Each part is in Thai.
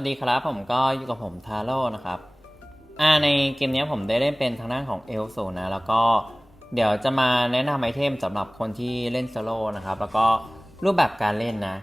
วัสดีครับผมก็อยู่กับผมทาโร่นะครับอ่าในเกมนี้ผมได้เล่นเป็นทางด้านของเอลโซนะ แล้วก็เดี๋ยวจะมาแนะนำไอเทมสำหรับคนที่เล่นโซโล่นะครับ แล้วก็รูปแบบการเล่นนะ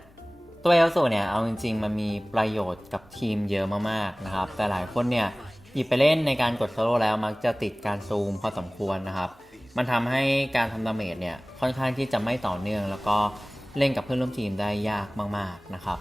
ตัวเอลโซเนี่ยเอาจริงๆ มันมีประโยชน์กับทีมเยอะมากๆนะครับ แต่หลายคนเนี่ยหยิบไปเล่นในการกดโซโล่แล้วมักจะติดการซูมพอสมควรนะครับ มันทำให้การทำดาเมจเนี่ยค่อนข้างที่จะไม่ต่อเนื่อง แล้วก็เล่นกับเพื่อนร่วมทีมได้ยากมากๆนะครับ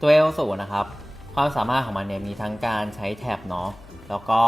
ตัวเอลสูนะครับ ความสามารถของมันเนี่ยมีทั้งการใช้แท็บเนาะแล้วก็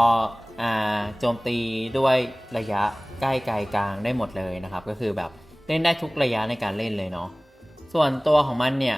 โจมตีด้วยระยะใกล้ไกลกลางได้หมดเลยนะครับ ก็คือแบบเล่นได้ทุกระยะในการเล่นเลยเนาะส่วนตัวของมันเนี่ย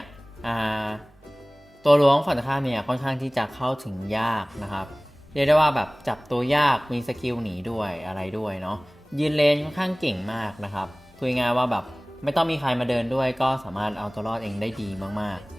ตัวล้วงฝั่งข้ามเนี่ยค่อนข้างที่จะเข้าถึงยากนะครับเรียกได้ว่าแบบจับตัวยากมีสกิลหนีด้วยอะไรด้วยเนาะยืนเลนค่อนข้างเก่งมากนะครับคุยง่ายว่าแบบไม่ต้องมีใครมาเดินด้วยก็สามารถเอาตัวรอดเองได้ดีมากๆ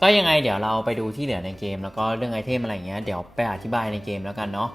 ก็ยังไงเดี๋ยวเราไปดูที่เหลือในเกม แล้วก็เรื่องไอเทมอะไรเงี้ยเดี๋ยวไปอธิบายในเกมแล้วกันเนาะ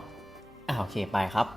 อ่าโอเคไปครับ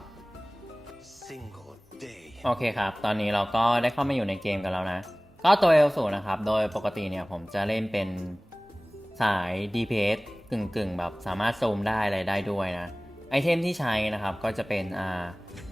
โอเคครับ ตอนนี้เราก็ได้เข้ามาอยู่ในเกมกันแล้วนะ ก็ตัวเอลสูนะครับ โดยปกติเนี่ยผมจะเล่นเป็นสาย DPS กึ่งกึ่งๆแบบสามารถซูมได้อะไรได้ด้วยนะ ไอเทมที่ใช้นะครับก็จะเป็นอ่า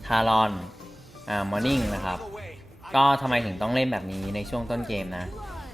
ทารอนอ่ามอร์นิ่งนะครับ ก็ทำไมถึงต้องเล่นแบบนี้ในช่วงต้นเกมนะ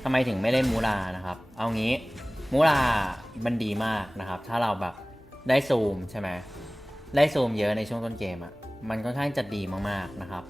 ทำไมถึงไม่เล่นมูลานะครับ เอางี้มูลามันดีมากนะครับ ถ้าเราแบบได้ซูมใช่ไหมได้ซูมเยอะในช่วงต้นเกมอะ่ะมันค่อนข้างจะดีมากๆนะครับ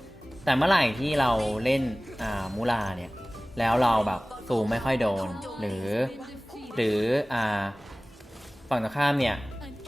แต่เมื่อไหร่ที่เราเล่นอ่ามูลาเนี่ยแล้วเราแบบซูมไม่ค่อยโดน หรือ หรืออ่าฝั่งตรงข้ามเนี่ย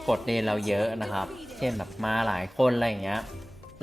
กดเลนเราเยอะนะครับ เช่นแบบมาหลายคนอะไรอย่างเงี้ย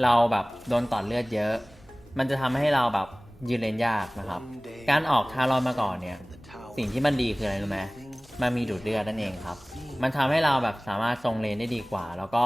เราแบบโดนต่อเลือดเยอะ มันจะทำให้เราแบบ ยืนเลนยากนะครับ การออกทารอนมาก่อนเนี่ย สิ่งที่มันดีคืออะไรรู้ไหมมันมีดูดเลือดนั่นเองครับ มันทำให้เราแบบสามารถทรงเลนได้ดีกว่า แล้วก็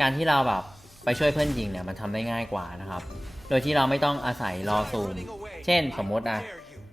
การที่เราแบบไปช่วยเพื่อนยิงเนี่ยมันทำได้ง่ายกว่านะครับ โดยที่เราไม่ต้องอาศัยรอซูม เช่นสมมุติอะ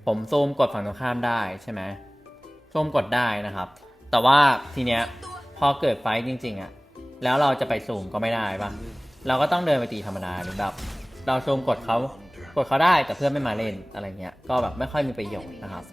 ผมซูมกดฝั่งตรงข้ามได้ใช่ไหมซูมกดได้นะครับ แต่ว่าทีเนี้ยพอเกิดไฟท์จริงๆอะแล้วเราจะไปซูมก็ไม่ได้ปะเราก็ต้องเดินไปตีธรรมดาหรือแบบ เราซูมกดเขา กดเขาได้แต่เพื่อนไม่มาเล่นอะไรเงี้ยก็แบบไม่ค่อยมีประโยชน์นะครับ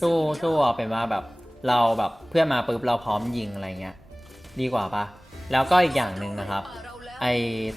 สู้สู้เอาเป็นว่าแบบเราแบบเพื่อนมาปุ๊บเราพร้อมยิงอะไรเงี้ยดีกว่าปะแล้วก็อีกอย่างหนึ่งนะครับ ไอ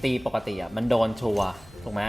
ตีปกติอะมันโดนชัวถูกไหม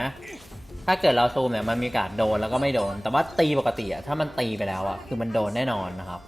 ถ้าเกิดเราซูมเนี่ยมันมีกาสโดนแล้วก็ไม่โดน แต่ว่าตีปกติอะถ้ามันตีไปแล้วอะคือมันโดนแน่นอนนะครับ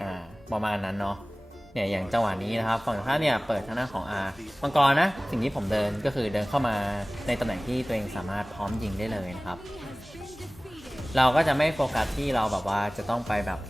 อ่าประมาณนั้นเนาะ เนี่ยอย่างจังหวะนี้นะครับ ฝั่งข้าเนี่ยเปิดทางหน้าของอามังกรนะ สิ่งที่ผมเดินก็คือเดินเข้ามาในตำแหน่งที่ตัวเองสามารถพร้อมยิงได้เลยนะครับ เราก็จะไม่โฟกัสที่เราแบบว่าจะต้องไปแบบ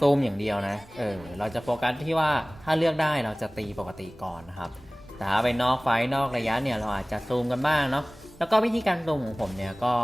ซูมอย่างเดียวนะ เออ เราจะโฟกัสที่ว่าถ้าเลือกได้เราจะตีปกติก่อนนะครับ แต่ถ้าไปนอกไฟท์นอกระยะเนี่ยเราอาจจะซูมกันบ้างเนาะ แล้วก็วิธีการซูมของผมเนี่ยก็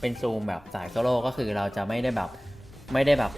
เป็นซูมแบบสายโซโล่ก็คือเราจะไม่ได้แบบไม่ได้แบบ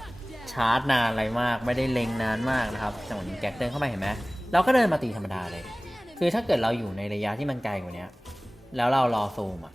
ชาร์จนานอะไรมาก ไม่ได้เล็งนานมากนะครับจังหวะนี้แก๊กเดินเข้ามาเห็นไหมเราก็เดินมาตีธรรมดาเลย คือถ้าเกิดเราอยู่ในระยะที่มันไกลกว่านี้แล้วเรารอซูมอะ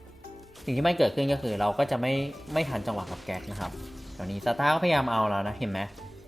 สิ่งที่มันเกิดขึ้นก็คือเราก็จะไม่ไม่ทันจังหวะกับแก๊กนะครับตอนนี้ซาต้าก็พยายามเอาแล้วนะเห็นไหม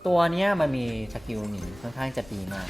ตัวเนี้ยมันมีสกิลหนีค่อนข้างจะดีมาก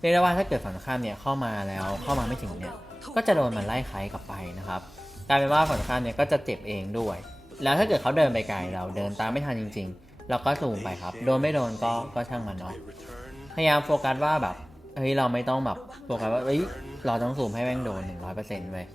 เรียกได้ว่าถ้าเกิดฝั่งตรงข้ามเนี่ยเข้ามาแล้วเข้ามาไม่ถึงเนี่ยก็จะโดนมันไล่ไคกลับไปนะครับกลายเป็นว่าฝั่งตรงข้ามเนี่ยก็จะเจ็บเองด้วย แล้วถ้าเกิดเขาเดินไปไกลเราเดินตามไม่ทันจริง ๆ เราก็ซูมไปครับ โดนไม่โดนก็ก็ช่างมันเนาะพยายามโฟกัสว่าแบบเฮ้ยเราไม่ต้องแบบโฟกัสว่าเฮ้ยเราต้องซูมให้แม่งโดน 100%เลย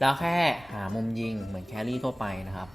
แล้วแค่หามุมยิงเหมือนแครี่ทั่วไปนะครับ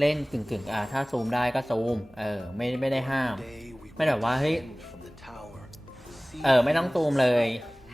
เล่นกึ่งๆอะถ้าซูมได้ก็ซูมเออไม่ไม่ได้ห้าม ไม่แบบว่าเฮ้ยเออไม่ต้องซูมเลย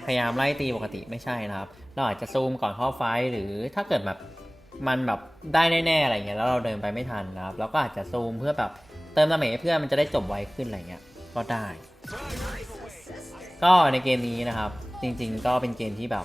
พยายามไล่ตีปกติไม่ใช่นะครับ เราอาจจะซูมก่อนเข้าไฟท์หรือถ้าเกิดแบบมันแบบได้แน่ๆอะไรเงี้ยแล้วเราเดินไปไม่ทันนะครับเราก็อาจจะซูมเพื่อแบบ เติมดาเมจให้เพื่อนมันจะได้จบไวขึ้นอะไรเงี้ยก็ได้ ก็ในเกมนี้นะครับ จริงๆ ก็เป็นเกมที่แบบ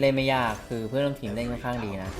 เล่นไม่ยากคือเพื่อนร่วมทีมเล่นค่อนข้างดีนะ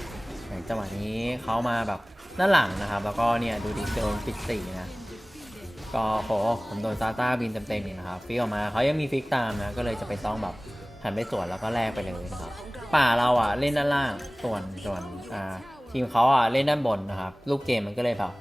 อย่างจังหวะนี้เขามาแบบด้านหลังนะครับ แล้วก็เนี่ยดูดิโดนฟิกสี่นะก็โหผมโดนซาต้าบินเต็มๆเลยนะครับฟิกออกมาเขายังมีฟิกตามนะ ก็เลยจะไปต้องแบบหันไปสวนแล้วก็แลกไปเลยนะครับ ป่าเราอะเล่นด้านล่างส่วนส่วนอ่าทีมเขาอะเล่นด้านบนนะครับ ลูกเกมมันก็เลยแบบ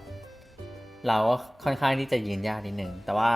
เราก็ค่อนข้างที่จะยืนยากนิดนึงแต่ว่า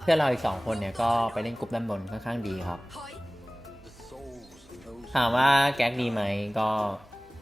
เพื่อนเราอีกสองคนเนี่ยก็ไปเล่นกรุ๊ปด้านบนค่อนข้างดีครับ ถามว่าแก๊กดีไหมก็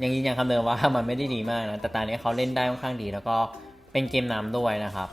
ยังยืนยันคำเดิมว่ามันไม่ได้ดีมากนะแต่ตอนนี้เขาเล่นได้ค่อนข้างดี แล้วก็เป็นเกมนำด้วยนะครับ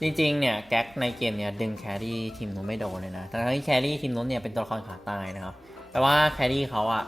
จริงๆเนี่ยแก๊กในเกมเนี่ยดึงแครี่ทีมนู้นไม่โดนเลยนะทั้งที่แครี่ทีมนู้นเนี่ยเป็นตัวละครขาตายนะครับแต่ว่าแครี่เขาอะ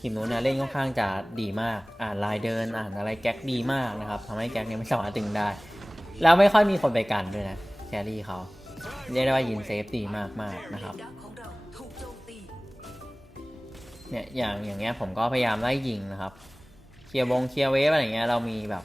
ทีมนู้นเนี่ยเล่นค่อนข้างจะดีมากอ่านลายเดินอ่านอะไรแก๊กดีมากนะครับทำให้แก๊กเนี่ยไม่สามารถดึงได้ แล้วไม่ค่อยมีคนไปกันด้วยนะแครี่เขาเรียกได้ว่ายินเซฟดีมากๆนะครับเราถูกโจมตีเนี่ยอย่างอย่างเงี้ยผมก็พยายามไล่ยิงนะครับเคลียร์วงเคลียร์เวฟอะไรเงี้ยเรามีแบบ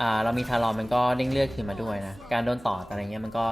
อ่าเรามีทารอนมันก็เด้งเลือดขึ้นมาด้วยนะการโดนต่ออะไรเงี้ยมันก็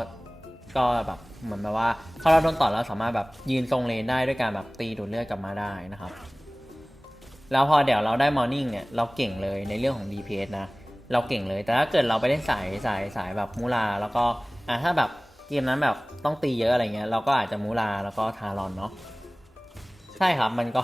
ก็แบบเหมือนแบบว่าพอเราโดนต่อเราสามารถแบบยืนทรงเลนได้ด้วยการแบบตีดูดเลือดกลับมาได้นะครับ แล้วพอเดี๋ยวเราได้มอร์นิ่งเนี่ยเราเก่งเลยในเรื่องของ DPS นะ เราเก่งเลย แต่ถ้าเกิดเราไปเล่นสายสายสายแบบมูลา แล้วก็อ่าถ้าแบบเกมนั้นแบบต้องตีเยอะอะไรเงี้ยเราก็อาจจะมูลาแล้วก็ทารอนเนาะใช่ครับมันก็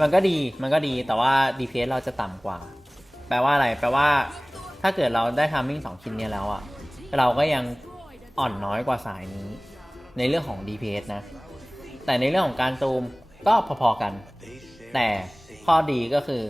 มันก็ดีมันก็ดีแต่ว่า DPS เราจะต่ำกว่า แปลว่าอะไร แปลว่า ถ้าเกิดเราได้ทามมิ่งสองชิ้นเนี้ยแล้วอะเราก็ยังอ่อนน้อยกว่าสายนี้ ในเรื่องของ DPS นะ แต่ในเรื่องของการซูมก็พอๆกัน แต่ข้อดีก็คือ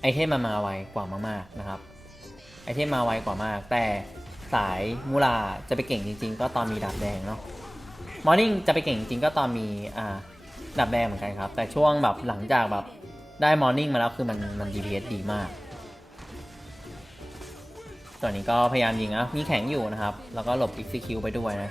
ไอเทมมันมาไวกว่ามากๆนะครับ ไอเทมมาไวกว่ามาก แต่สายมูลาจะไปเก่งจริง ๆ ก็ตอนมีดาบแดงเนาะมอร์นิ่งจะไปเก่งจริงก็ตอนมีอ่าดาบแดงเหมือนกันครับ แต่ช่วงแบบหลังจากแบบได้มอร์นิ่งมาแล้วคือมันมัน DPS ดีมากตอนนี้ก็พยายามยิงนะมีแข็งอยู่นะครับ แล้วก็หลบ execute ไปด้วยนะ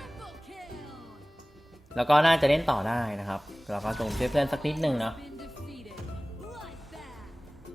แล้วก็น่าจะเล่นต่อได้นะครับ แล้วก็ส่งช่วยเพื่อนสักนิดนึงเนาะ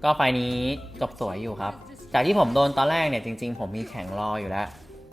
ก็ไฟนี้จบสวยอยู่ครับ จากที่ผมโดนตอนแรกเนี่ยจริง ๆ ผมมีแข็งรออยู่แล้ว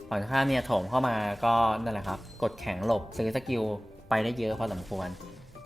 ผ่อนค่าเนี่ยโถมเข้ามาก็นั่นแหละครับ กดแข็งหลบซื้อสกิลไปได้เยอะพอสมควร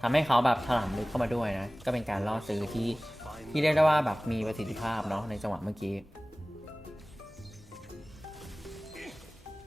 ทำให้เขาแบบถล่มลึกเข้ามาด้วยนะ ก็เป็นการล่อซื้อที่ที่เรียกได้ว่าแบบมีประสิทธิภาพเนาะในจังหวะเมื่อกี้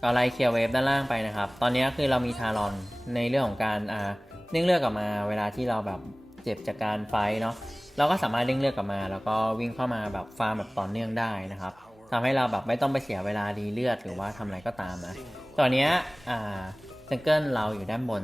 ก็ไล่เคลียร์เวฟด้านล่างไปนะครับ ตอนนี้คือเรามีทารอนในเรื่องของการอ่าเด้งเลือกกลับมาเวลาที่เราแบบเจ็บจากการไฟเนาะ เราก็สามารถเด้งเลือกกลับมา แล้วก็วิ่งเข้ามาแบบฟาร์มแบบต่อเนื่องได้นะครับทำให้เราแบบไม่ต้องไปเสียเวลาดีเลือดหรือว่าทำอะไรก็ตามนะตอนเนี้ยอ่าจังเกิลเราอยู่ด้านบน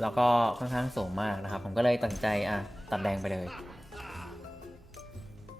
แล้วก็ค่อนข้างสูงมากนะครับ ผมก็เลยตัดใจอะตัดแดงไปเลย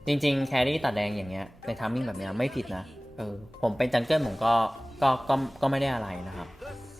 จริงๆแครี่ตัดแดงอย่างเงี้ยในทัมมิ่งแบบเนี้ยไม่ผิดนะเออผมเป็นจังเกิลผมก็ก็ก็ก็ไม่ได้อะไรนะครับ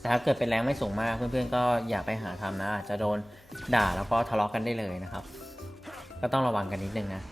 แต่ถ้าเกิดเป็นแรงไม่สูงมากเพื่อนๆก็อย่าไปหาทำนะอาจจะโดนด่าแล้วก็ทะเลาะกันได้เลยนะครับ ก็ต้องระวังกันนิดนึงนะ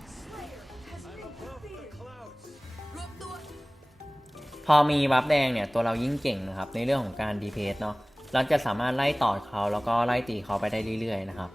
พอมีวับแดงเนี่ย ตัวเรายิ่งเก่งนะครับ ในเรื่องของการ DPS เนาะเราจะสามารถไล่ต่อเขาแล้วก็ไล่ตีเขาไปได้เรื่อยๆนะครับ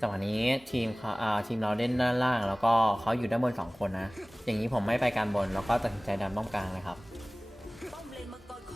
จังหวะนี้ทีมเขาอ่าทีมเราเล่นด้านล่าง แล้วก็เขาอยู่ด้านบนสองคนนะ อย่างนี้ผมไม่ไปการบน แล้วก็ตัดสินใจดันป้อมกลางเลยครับ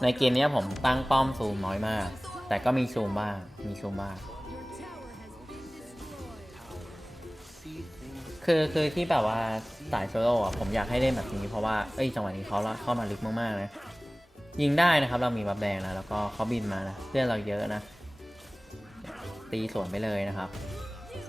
ในเกมนี้ผมตั้งป้อมซูมน้อยมาก แต่ก็มีซูมบ้าง มีซูมบ้าง คือคือที่แบบว่าสายโซโล่อะผมอยากให้เล่นแบบนี้เพราะว่าเอ้ยจังหวะนี้เขาเข้ามาลึกมากๆนะยิงได้นะครับเรามีบับแดงนะแล้วก็เขาบินมานะเพื่อนเราเยอะนะ ตีสวนไปเลยนะครับ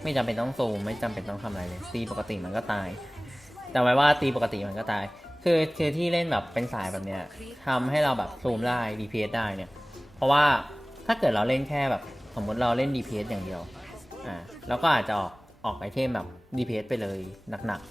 ไม่จำเป็นต้องซูมไม่จำเป็นต้องทำอะไรเลยตีปกติมันก็ตาย แต่ไว้ว่าตีปกติมันก็ตาย คือคือที่เล่นแบบเป็นสายแบบเนี้ยทำให้เราแบบซูมได้ DPS ได้เนี่ย เพราะว่าถ้าเกิดเราเล่นแค่แบบ สมมติเราเล่น DPS อย่างเดียวอ่าเราก็อาจจะออก ออกไอเทมแบบ DPS ไปเลยหนัก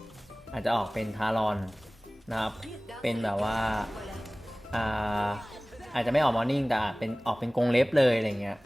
ๆ อาจจะออกเป็นทารอนนะครับ เป็นแบบว่าอ่าอาจจะไม่ออกมอร์นิ่งแต่เป็นออกเป็นกรงเล็บเลยอะไรเงี้ย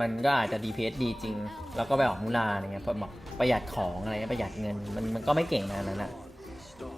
มันก็อาจจะ DPS ดีจริง แล้วก็ไปออกมูลาอะไรเงี้ยแบบประหยัดของอะไรเงี้ยประหยัดเงินมันมันก็ไม่เก่งนะอันนั้นนะ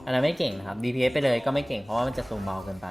อันนั้นไม่เก่งนะครับ DPS ไปเลยก็ไม่เก่งเพราะว่ามันจะซูมเบาเกินไป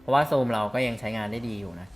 เพราะว่าซูมเราก็ยังใช้งานได้ดีอยู่นะ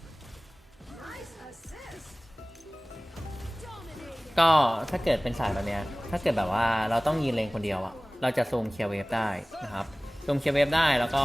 ก็ถ้าเกิดเป็นสายแบบเนี้ยถ้าเกิดแบบว่าเราต้องยืนเลงคนเดียวอะเราจะซูมเคลียร์เวฟได้นะครับซูมเคลียร์เวฟได้แล้วก็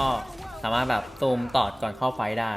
สามารถแบบซูมตอดก่อนเข้าไฟท์ได้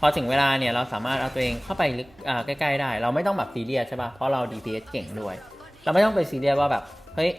พอถึงเวลาเนี่ยเราสามารถเอาตัวเองเข้าไปลึกใกล้ๆได้ เราไม่ต้องแบบซีเรียสใช่ปะ่ะเพราะเรา DPS เก่งด้วย เราไม่ต้องไปซีเรียสว่าแบบเฮ้ย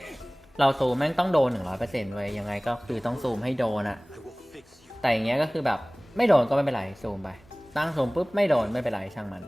เราซูมแม่งต้องโดน100%เว้ยยังไงก็คือต้องซูมให้โดนอะแต่อย่างเงี้ยก็คือแบบไม่โดนก็ไม่เป็นไรซูมไปตั้งซูมปุ๊บไม่โดนไม่เป็นไรช่างมัน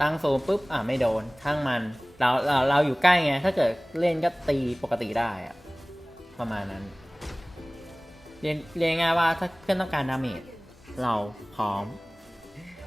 ตั้งซูมปุ๊บอะไม่โดนช่างมันเราเราเราอยู่ใกล้ไง ถ้าเกิดเล่นก็ตีปกติได้อะประมาณนั้น เรียนเรียนง่ายว่าถ้าเพื่อนต้องการดาเมจเราพร้อม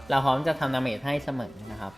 เราพร้อมจะทำดาเมจให้เสมอนะครับ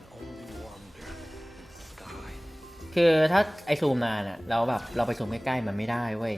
คือถ้าไอซูมนานอะเราแบบเราไปซูมใกล้ๆมันไม่ได้เว้ย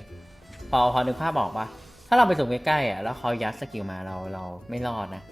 พอพอนึกภาพบอกปะถ้าเราไปสูงใกล้ๆอะแล้วเขายัดสกิลมาเราเราไม่รอดนะ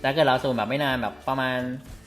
แต่เกิดเราซูมแบบไม่นานแบบประมาณ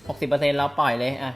60%เราปล่อยเลยอะ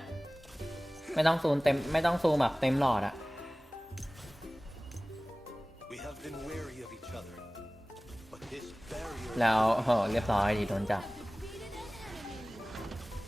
ไม่ต้องซูมเต็มไม่ต้องซูมแบบเต็มหลอดอะ We have been wary of each other, but this barrier แล้วโอ้โหเรียบร้อยดีโดนจับ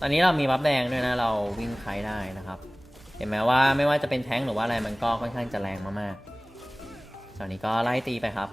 ตอนนี้เรามีบัฟแดงด้วยนะ เราวิ่งไคได้นะครับ เห็นไหมว่าไม่ว่าจะเป็นแท้งค์หรือว่าอะไรมันก็ค่อนข้างจะแรงมากๆตอนนี้ก็ไล่ตีไปครับ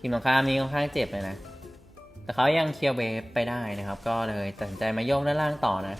ทีมตรงข้ามนี้ค่อนข้างเจ็บเลยนะ แต่เขายังเคลียร์เวฟไปได้นะครับ ก็เลยตัดสินใจมาโยกด้านล่างต่อนะ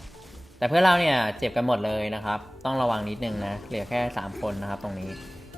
แต่เพื่อนเราเนี่ยเจ็บกันหมดเลยนะครับ ต้องระวังนิดนึงนะ เหลือแค่ 3 คนนะครับ ตรงนี้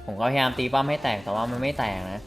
ผมก็พยายามตีป้อมให้แตกแต่ว่ามันไม่แตกนะ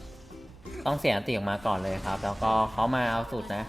ต้องเสียตีออกมาก่อนเลยครับ แล้วก็เขามาเอาสุดนะ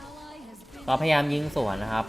ก็พยายามยิงสวนนะครับ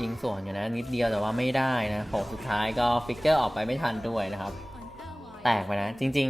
ยิงสวนอยู่นะนิดเดียวแต่ว่าไม่ได้นะโผสุดท้ายก็ฟิกเกอร์ออกไปไม่ทันด้วยนะครับ แตกไปนะ จริง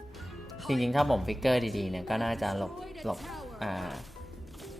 ๆ จริง ๆ ถ้าผมฟิกเกอร์ดีๆเนี่ยก็น่าจะหลบหลบอ่า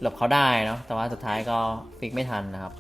หลบเขาได้เนาะแต่ว่าสุดท้ายก็ฟิกไม่ทันนะครับ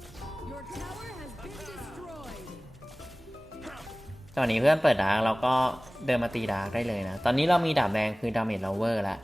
ตอนนี้เพื่อนเปิดดาร์กเราก็เดินมาตีดาร์กได้เลยนะ ตอนนี้เรามีดาบแดงคือดาเมจเราเวอร์แล้ว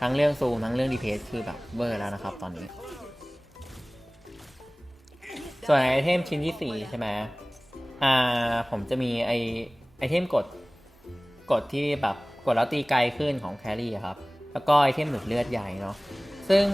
ทั้งเรื่องซูมทั้งเรื่องดีเพสคือแบบเวอร์แล้วนะครับ ตอนนี้ ส่วนไอเทมชิ้นที่สี่ใช่ไหมอ่าผมจะมีไอไอเทมกดกดที่แบบกดแล้วตีไกลขึ้นของแครี่ครับ แล้วก็ไอเทมหลุดเลือดใหญ่เนาะ ซึ่ง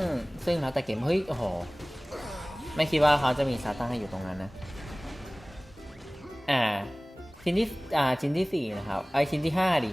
ซึ่งแล้วแต่เกมเฮ้ยโอ้โหไม่คิดว่าเขาจะมีซาต้าอยู่ตรงนั้นนะอ่าชิ้นที่อ่าชิ้นที่สี่นะครับไอชิ้นที่ห้าดิ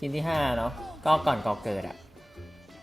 ชิ้นที่ห้าเนาะก็ก่อนก่อเกิดอะ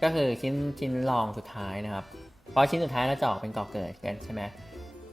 ก็คือชิ้นชิ้นรองสุดท้ายนะครับ เพราะชิ้นสุดท้ายเราจะออกเป็นก่อเกิดกันใช่ไหม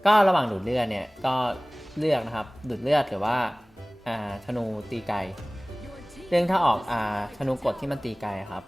ก็ระหว่างดูดเลือดเนี่ยก็เลือกนะครับดูดเลือดหรือว่าอ่าธนูตีไกลซึ่งถ้าออกอ่าธนูกดที่มันตีไกลครับ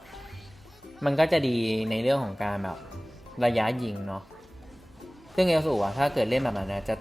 มันก็จะดีในเรื่องของการแบบระยะยิงเนาะซึ่งเอลสูอะถ้าเกิดเล่นแบบนั้นนะจะ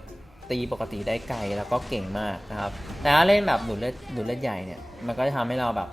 ตีปกติได้ไกลแล้วก็เก่งมากนะครับ แต่ถ้าเล่นแบบดูดเลือดดูดเลือดใหญ่เนี่ย มันก็จะทำให้เราแบบ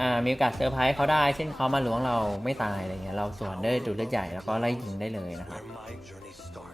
อ่ามีโอกาสเซอร์ไพรส์เขาได้ เช่นเขามาล้วงเราไม่ตายอะไรเงี้ย เราสวนด้วยดูดเลือดใหญ่แล้วก็ไล่ยิงได้เลยนะครับ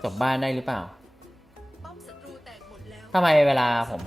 จบบ้านได้หรือเปล่าทำไมเวลาผม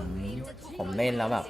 ผมเล่นแล้วแบบ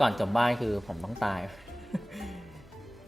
ก่อนจบบ้านคือผมต้องตาย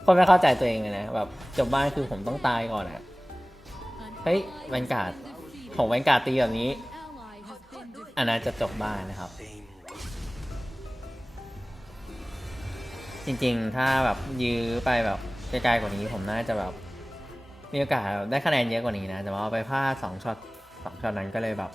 คนไม่เข้าใจตัวเองเลยนะแบบจบบ้านคือผมต้องตายก่อนอะเฮ้ยแวนการ์ดผมแวนการ์ดตีแบบนี้ อันนั้นจะจบบ้านนะครับ จริงๆ ถ้าแบบยื้อไปแบบไกลๆกว่านี้ ผมน่าจะแบบมีโอกาสได้คะแนนเยอะกว่านี้นะ แต่ว่าไปพลาดสองช็อตสองช็อตนั้นก็เลยแบบ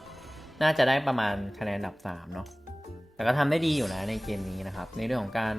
น่าจะได้ประมาณคะแนนอันดับสามเนาะแต่ก็ทำได้ดีอยู่นะในเกมนี้นะครับ ในเรื่องของการ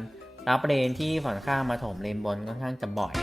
รับเลนที่ฝั่งข้างมาถมเลนบนค่อนข้างจะบ่อย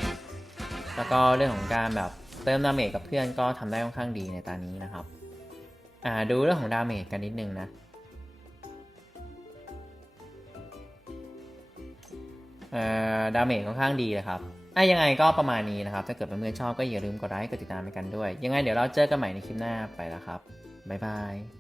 แล้วก็เรื่องของการแบบเติมดาเมจกับเพื่อนก็ทำได้ค่อนข้างดีในตอนนี้นะครับ อ่าดูเรื่องของดาเมจกันนิดนึงนะเอ่อดาเมจค่อนข้างดีเลยครับ อะยังไงก็ประมาณนี้นะครับ ถ้าเกิดเพื่อนๆชอบก็อย่าลืมกดไลค์ กดติดตามไปกันด้วย ยังไงเดี๋ยวเราเจอกันใหม่ในคลิปหน้าไปแล้วครับ บ๊ายบาย